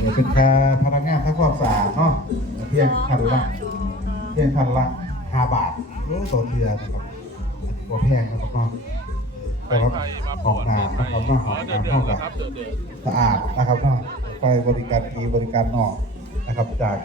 เดี๋ยวเป็นค่าพนักงานทำความสะอาดเนาะเพียงคันละเพียงคันละห้าบาทโอ้ต่อเดือนนะครับบ่แพงนะครับเนาะไปแต่ว่าไปมาออกน้ำนะครับเนาะออ๋ออกเดือดน้ำเดือเท่ากันะครับสะอาดนะครับเนาะไปบริการดีบริการนอกนะครับจาก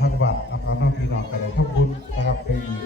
ท่านบัตรนะครับน้องพี่น้องกันเลยทุกคุณนะครับไปอีก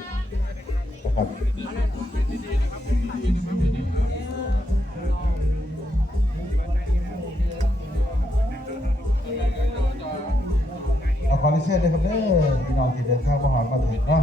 นะครับ ขอเชิญเลยครับเด้อพี่น้องที่เดินทางมาหามาถึงเนาะ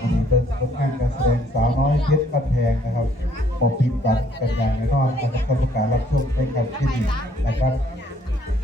วันนี้เป็นผลงานการแสดงสาวน้อยเพชรบ้านแพงนะครับปกปิดบัตรกันอย่างแน่นอนนะครับกรรมการรับชมในการที่ดีนะครับ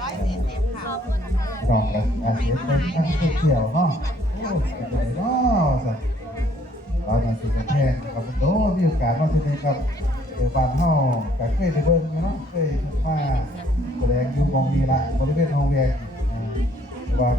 ร้อยสี่สิบค่ะดอกกันอาเสียเป็นทางเที่ยวเนาะโอ้เป็นไงเนาะสัตว์ตอนนั้นสิกระแทกครับโอ้มีโอกาสมาที่นี่ครับเดี๋ยวบ้านเฮาก็เคยได้เบิ่งอยู่เนาะเคยมาแสดงอยู่มองนี้ละบริเวณโรงแรมอ่าแต่ว่า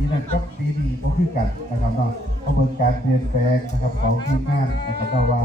ปีนั้นกับปีนี้บ่คือกันนะครับเนาะเพระบิ่งการเปลี่ยนแปลงนะครับของทีมงานนะครับก็ว่า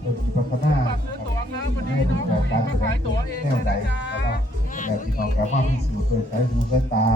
เริ่มมีพัฒนาซื้อครับบวันในนี้เรื่องของการแสดงขายตั๋วแนวใดนะครับแบบพี่น้องกับว่าพิสูจน์โดยใช้หูสายตา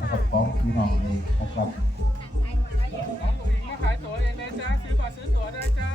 นะครับของพี่น้องเองนะครับน้องตุ๋ยมาขายตั๋วเองเลยจ้าซื้อบัตรซื้อตั๋วได้จ้า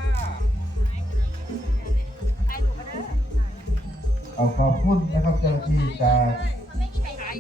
เอาขอบคุณนะครับเจ้าหน้าที่จาก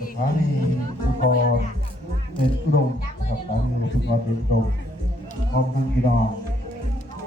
สถานีอุปกรณ์ เป็นอุดมนะครับสถานีอุปกรณ์เป็นอุดมพร้อมทั้งพี่น้อง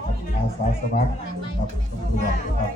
กับอาสาสมัครกับตำรวจนะครับ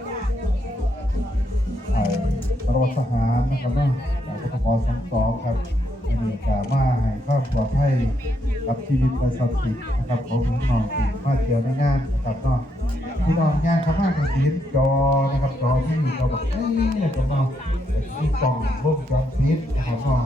ไทยตำรวจทหารนะครับเนาะจากปปสองสองครับมีการมาให้ความปลอดภัยกับชีวิตและทรัพย์สินนะครับของพี่น้องที่มาเที่ยวในงานนะครับเนาะพี่น้องงานข้ามากกับสีจอนะครับจอที่มีจอแบบเอ้นะครับเนาะมีกล่องร่วงจรปิดนะครับเนาะ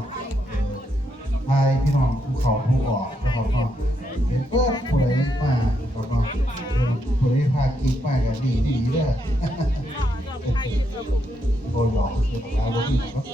เอ่อไทยพี่น้องภูเขาภูออกนะครับเนาะเห็นเปิดผู้ใดมานะครับเนาะเออผู้ใดพากิ๊กมาก็ดีดีเด้อโดยหลอกเกี่ยวกับการลดที่นครับ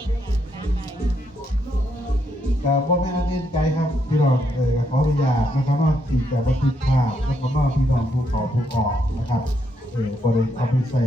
กับพ่อแม่นักเรียนใจครับพี่น้องเออขออนุญาตนะครับว่าที่จะบันทึกภาพแล้วก็ว่าพี่น้องภูเขาภูออกนะครับเออบริเอาไปใส่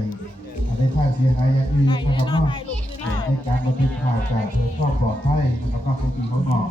ในท่าเสียหายอย่างอื่นนะครับว่าในการบันทึกภาพจากเพื่อความปลอดภัยนะครับว่าคนที่เขาหนอก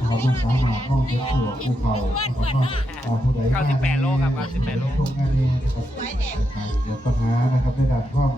นะครับมันสามารถมองเห็นตัวภูเขานะครับว่าเอาผู้ใดมา98โลครับ98โลชมงานนี้นะครับเกิดปัญหานะครับในด้านความ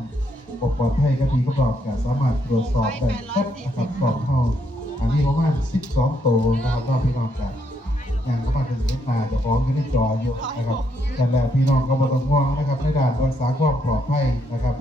ปลอดภัยก็ดีก็บอกจะสามารถตรวจสอบได้ครบนะครับกล่องเท่าอันนี้ประมาณ12ตัวนะครับว่าพี่น้องกัน อย่างประมาณเป็นเล็กมาจะฟ้องกันในจออยู่นะครับแต่แล้วพี่น้องก็บ่ต้องห่วงนะครับในด้านรักษาความปลอดภัยนะครับ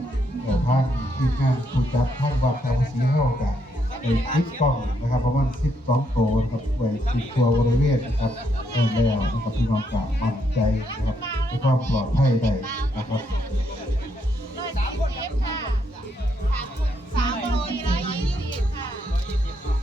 เอ่ทางทีมงานผู้จัดทางวัดทางสีเข้ากันในคลิปกล้องนะครับประมาณ12ตัวนะครับไว้ติดตัวบริเวณนะครับเออแล้วนะครับพี่น้องกะมั่นใจนะครับในความปลอดภัยได้นะครับ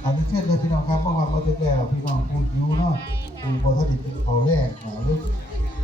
อันนี้เช่นเลยพี่น้องครับเมื่อวานเราจะแล้วพี่น้องพูดยูเนาะคือพอถ้าดิกินเขาแรกนะหรือ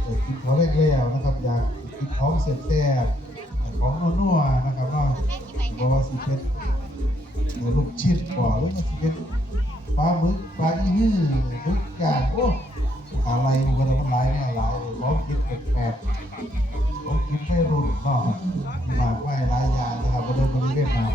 เอ่อกินเขาแรกแล้วนะครับอยากกินของเสร็จแซ่บของนัวๆนะครับว่าเพราะว่าสิเป็นเอ่อลูกชิ้นกว่าหรือว่าสิเป็นปลาหมึกปลาอีฮื้อหมึกกาโอ้อะไรมันก็มันหลายเนี่ยหลายของกินแปลกๆของกินไม่รุนเนาะมากไว้หลายอย่างนะครับบริเวณบริเวณหนา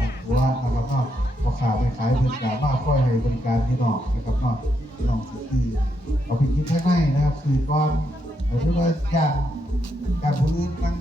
พอข่าไปขายบริการมากค่อยให้บริการพี่น้องนะครับเนาะพี่น้องคือเอาไปกินข้างในนะครับ คือก้อนหรือว่าย่างการผู้อื่นนั่ง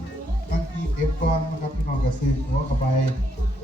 นั่งที่เก็ก้อนนะครับพี่น้องก็ซื้อหัวกลับไป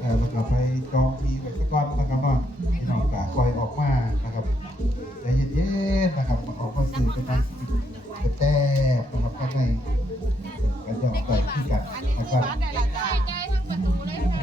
เอ่อแล้วก็ไปจองทีไปสักก้อนนะครับเนาะพี่น้องก็คอยออกมานะครับใจเย็นๆนะครับออกมาซื้อเป็นน้ำกินแต่แต่นะครับข้างในก็จะใส่ที่กันนะครับได้ละจ้า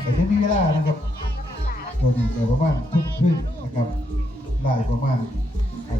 แต่ยังมีเวลานะครับ ตัวนี้เลยประมาณทุ่มครึ่งนะครับไล่ประมาณ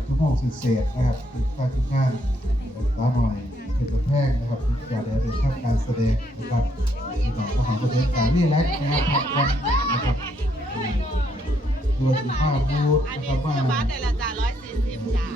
ชั่วโมงเศษนะครับคือการทำงานตาหน่อยเป็นตัวแพงนะครับที่จะได้เรียนทำการแสดงนะครับที่หนองก็ของประเทศการนี่แหละนะครับนะครับตัวสีผ้าบูธนะครับว่าวัดได้ละจ้าร้อยสี่สิบจา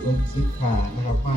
เป็นสินค้านะครับมา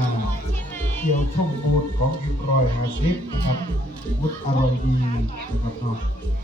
เที่ยวชมบูธของอิมรอยหาซิปนะครับบูธอร่อยดีนะครับเนาะ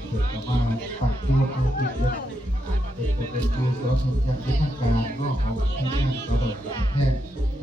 เกิดมาตั กบูธเอาติดเด็ดเป็นเป็นครูสอนสุนยังเป็นทางการนอกขอาที่งานระดับแพทย์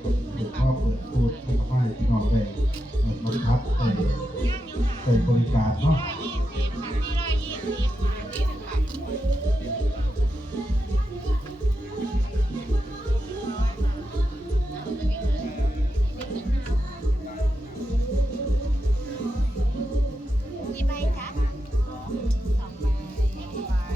เปิดข้อเปิดพูดให้กับให้พี่นองได้บังคับได้ได้บริการเนาะ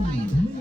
ใน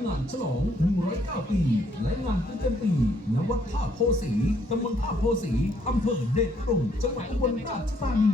งานฉลอง 109 ปี และงานประจำปีณวัดท่าโพสีตำบลท่าโพสีอำเภอเดชอุดมจังหวัดอุบลราชธานี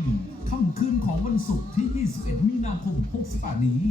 ค่ำคืนของวันศุกร์ที่ 21 มีนาคม 68 นี้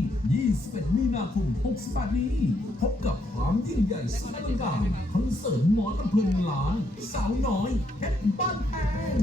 21 มีนาคม 68 นี้ พบกับความยิ่งใหญ่สุดอลังการคอนเสิร์ตหมอลำเพลินล้าน สาวน้อยเพชรบ้านแพง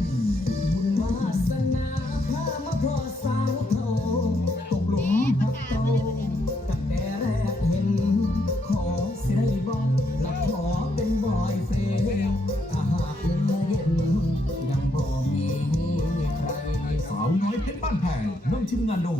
บุญวาสนา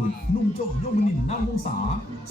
ยนุ่มโจโยมนินนามวงศา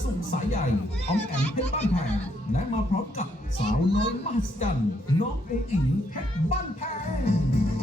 สุงสายใหญ่ออมแอมเพชรบ้านแพงและมาพร้อมกับสาวน้อยมหัศจรรย์น้องอุ๋งอิงเพชรบ้านแพง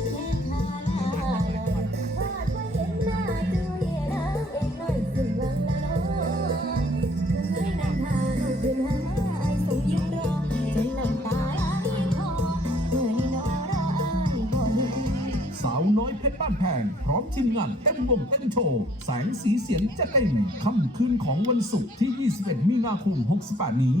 ทีมงานเต้นวงเต้นโชว์ แสงสีเสียงจะเต็มค่ำคืนของวันศุกร์ที่ 21 มีนาคม 68 นี้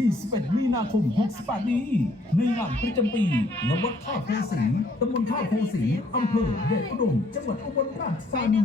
21 มีนาคม 68 นี้ ในงานประจำปีณวัดท่าโพสีตำบลท่าโพสีอำเภอเดชอุดมจังหวัดอุบลราชธานี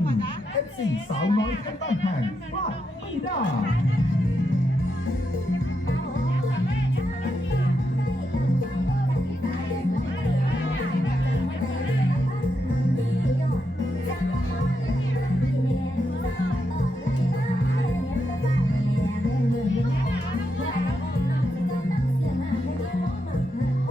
FC สาวน้อยเพชรบ้านแพงพลาดไม่ได้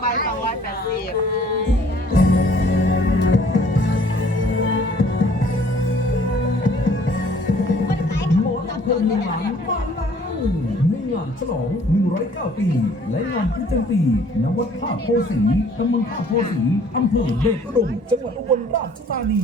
ใบสองร้อยแปดสิบ ฉลอง 109 ปี และงานประจำปีณวัดท่าโพสีตำบลท่าโพสีอำเภอเดชอุดมจังหวัดอุบลราชธานี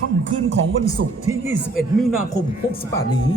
ค่ำคืนของวันศุกร์ที่ 21 มีนาคม 68 นี้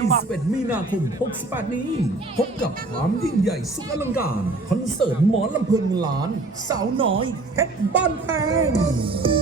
21 มีนาคม 68 นี้ พบกับความยิ่งใหญ่สุดอลังการ คอนเสิร์ตหมอลำเพลินล้าน สาวน้อยเพชรบ้านแพง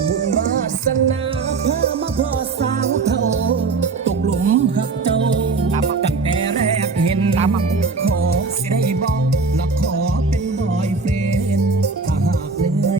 บุญวาสนาพามาพอสาว